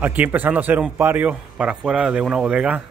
Aquí empezando a hacer un pario para afuera de una bodega.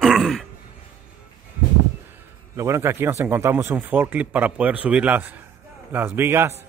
Lo bueno que aquí nos encontramos un forklift para poder subir las, las vigas.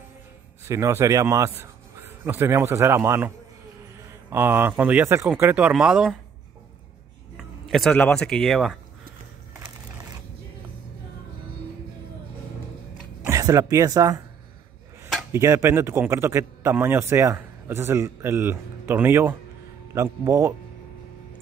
Si no sería más, nos teníamos que hacer a mano. Ah, cuando ya está el concreto armado, esta es la base que lleva. Esta es la pieza. Y ya depende de tu concreto qué tamaño sea. Ese es el, el tornillo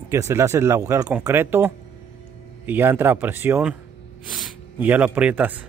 que se le hace el agujero al concreto. Y ya entra a presión. Y ya lo aprietas.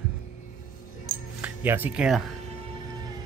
Y así queda.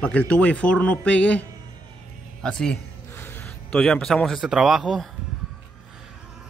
Para que el tubo y forro no pegue. Así. Entonces ya empezamos este trabajo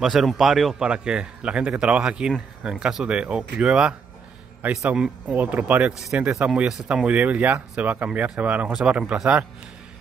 va a ser un pario para que la gente que trabaja aquí en caso de llueva ahí está un, otro pario existente está muy este está muy débil ya se va a cambiar se va a lo mejor se va a reemplazar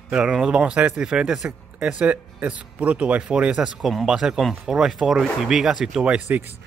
pero nosotros vamos a hacer este diferente ese, ese es puro 2x4 y ese es con, va a ser con 4x4 y vigas y 2x6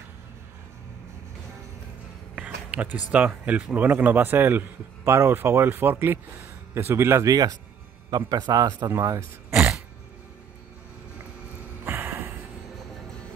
aquí está el, lo bueno que nos va a hacer el paro el favor del forklift de subir las vigas. Tan pesadas estas madres.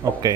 Ok.